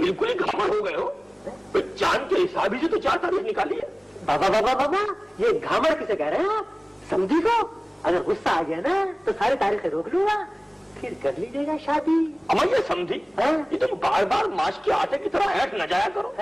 بالکل ہی گھامر ہو گئے ہو چاند کے حساب ہی سے تو چار تاریخ نکالی ہے بابا بابا بابا یہ گھامر کسے کہہ رہے ہیں آپ سمجھی کو اگر غصہ آ گیا نا تو ساری تاریخیں روک لوں گا پھر کر لیجیے گا شادی اما یہ سمجھی؟ یہ تم بار بار ماش کے آٹے کی طرح ہیٹ نہ جایا کرو؟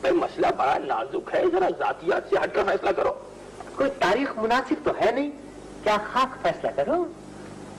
بھئی مسئلہ بڑا نازک ہے ذرا ذاتیات سے ہٹ کر فیصلہ کرو کوئی تاریخ مناسب تو ہے نہیں کیا خاک فیصلہ کرو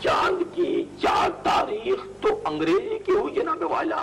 چاند کی چار تاریخ تو انگریزی کی ہوئی جناب والا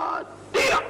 تیرہ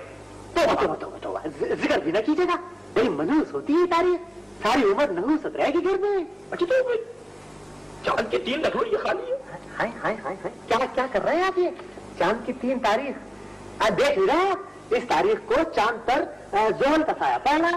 تو تو تو تو ز- ذکر بھی نہ کیجیے گا بڑی منحوس ہوتی ہے تاریخ ساری عمر نحوست رہے گی گھر میں اچھا تو چاند کے تین لکڑی یہ خالی ہے ہائے ہائے ہائے کیا کیا کر رہے ہیں آپ یہ چاند کی تین تاریخ آج دیکھ آپ اس تاریخ کو چاند پر آ، زحل کا سایہ پڑا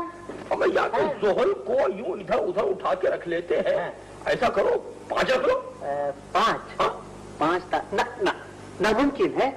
ہمیں یا تو زحل کو یوں ادھر ادھر اٹھا کے رکھ لیتے ہیں۔ ایسا کرو پانچ رکھ لو پانچ؟ پانچ ناممکن ہے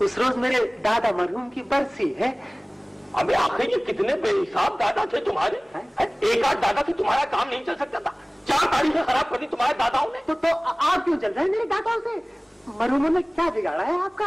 اس روز میرے دادا مرحوم کی برسی ہے۔ ابھی آخر یہ کتنے بے حساب دادا تھے تمہارے؟ ہاں؟ ایک آدھ دادا سے تمہارا کام نہیں چل سکتا تھا۔ چار تاریخیں خراب کر دی تمہارے داداؤں نے۔ تو تو آپ کیوں چل رہے ہیں میرے دادا سے؟ مرحوموں نے کیا بگاڑا ہے آپ کا؟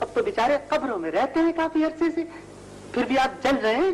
اب تو بیچارے قبروں میں رہتے ہیں کافی عرصے سے۔ پھر بھی آپ جل رہے ہیں؟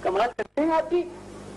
کمال کرتے ہیں آپ کی۔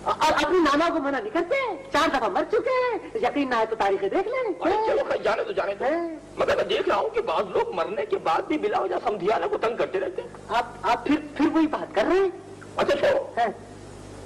اور اپنی نانا کو منع نہیں کرتے۔ چار دفعہ مر چکے ہیں۔ یقین نہ ہے تو تاریخیں دیکھ لیں۔ چلو جانے تو جانے دو۔ ہاں۔ مگر میں دیکھ رہا ہوں کہ بعض لوگ مرنے کے بعد بھی بلا وجہ سمجھانے کو تنگ کرتے رہتے ہیں۔ آپ آپ پھر پھر وہی بات کر رہے ہیں؟ اچھا چھوڑو۔ ہیں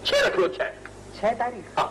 چھ رکھ لو چھ۔ چھ تاریخ۔ ہاں۔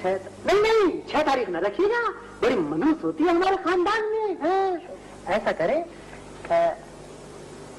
چھ نہیں نہیں چھ تاریخ نہ رکھیے گا۔ بڑی منوس ہوتی ہے ہمارے خاندان میں۔ ہاں۔ ایسا کرے آ،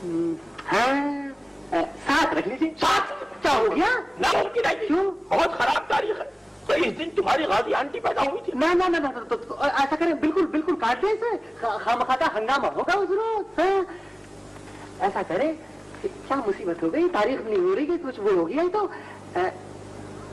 ہم، ہاں آ، سات رکھ لیجیے سات؟ کیا ہو گیا۔ کیوں؟ بہت خراب تاریخ ہے تو اس دن تمہاری غازی آنٹی پیدا ہوئی تھی نہ نہ نہ نہ، تو- تو- ایسا کریں بالکل بالکل کاٹ دیں اسے خام خاطہ ہنگامہ ہوگا ہاں۔ ایسا کہ کیا مصیبت ہو گئی تاریخ نہیں ہو رہی کہ کچھ وہ ہو گیا تو آ،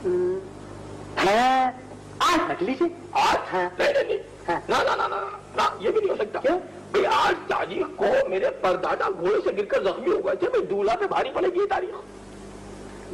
ہم، ہاں، آٹھ رکھ لیجیے آج ہاں۔ ہاں۔ نہ نہ نہ نہ نہ یہ بھی نہیں ہو سکتا؟ بھئی آج تاریخ کو میرے پردادا گھوڑے سے گر کر زخمی ہو گئے تھے بھئی دولہا پہ بھاری پڑے گی تاریخ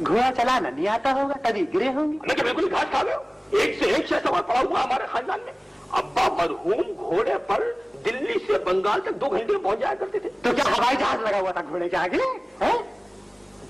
گھوڑا چلانا نہیں آتا ہوگا تبھی گرے ہوں گے؟ میں بالکل گھاٹ کھا ہو۔ ایک سے ایک سوال پڑا ہوا ہمارے خاندان میں۔ ابا مرحوم گھوڑے پر دلی سے بنگال تک دو گھنٹے پہنچ جایا کرتے تھے۔ تو کیا ہوائی جہاز لگا ہوا تھا گھوڑے کے آگے؟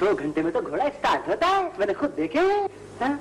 دو گھنٹے میں تو گھوڑا اسٹارٹ ہوتا ہے۔ میں نے خود دیکھے۔ ہیں۔ ہاں؟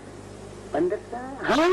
پندرہ ہاں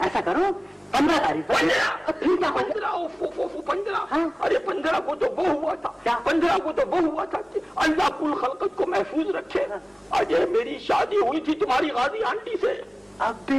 ایسا کرو۔ پندرہ تاریخ پندرہ! گیا؟ پندرہ! پندرہ! ہاں۔ ارے پندرہ کو تو وہ ہوا تھا؟ پندرہ کو تو وہ ہوا تھا۔ اللہ کل خلقت کو محفوظ رکھے۔ اجے میری شادی ہوئی تھی تمہاری غازی آنٹی سے۔ اب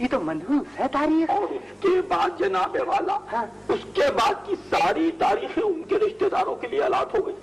یہ تو منحوس ہے تاریخ۔ اس کے بعد جناب والا ہاں۔ اس کے بعد کی ساری تاریخیں ان کے رشتہ داروں کے لیے الاٹ ہو گئی۔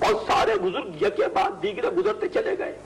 اور سارے بزرگ یکے بعد دیگرے گزرتے چلے گئے۔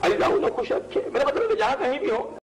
اللہ انہیں خوش رکھے۔ میرا مطلب کہ جہاں کہیں بھی ہو